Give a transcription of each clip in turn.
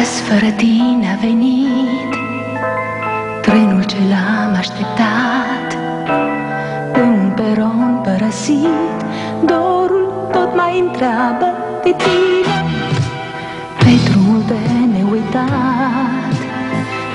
Azi fără tine a venit Trenul ce l-am așteptat. Pe un peron părăsit Dorul tot mai întreabă de tine. Pe drumul de neuitat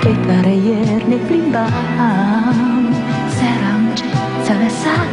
Pe care ieri ne plimbam. Seara încet s-a lăsat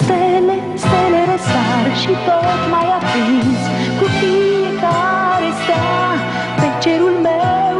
Stele, stele răsar și tot mai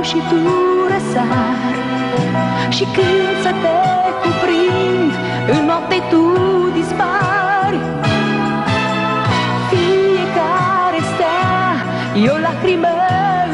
și tu răsar Și când să te cuprind, în noapte tu dispari. Fiecare stea e o lacrimă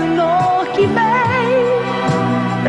în ochii mei.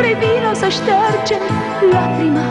Revino să ștergem lacrima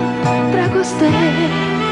dragostei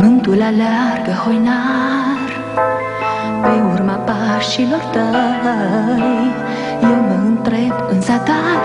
Vântul aleargă hoinar Pe urma pașilor tăi. Eu mă întreb în zadar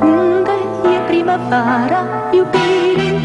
Unde e primăvara iubirii?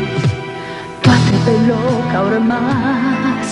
Toate pe loc au rămas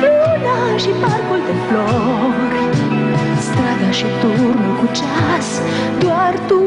Luna și parcul de flori. Strada și turnul cu ceas Doar tu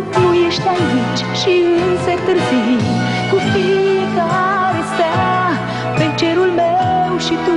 cerul meu și tu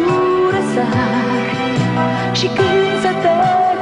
răsari. Și când să te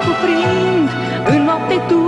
cuprind, în noapte tu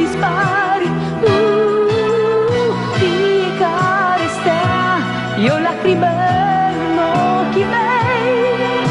dispari. Uh, Fiecare stea e o lacrimă în ochii mei.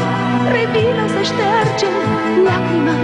Revină să ștergem lacrima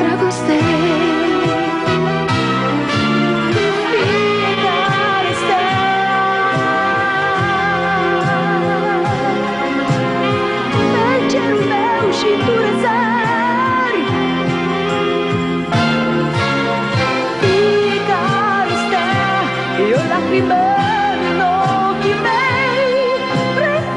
dragostei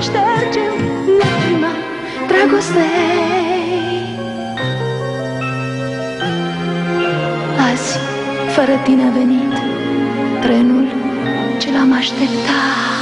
să ștergem lacrima dragostei. Azi, fără tine a venit trenul ce l-am așteptat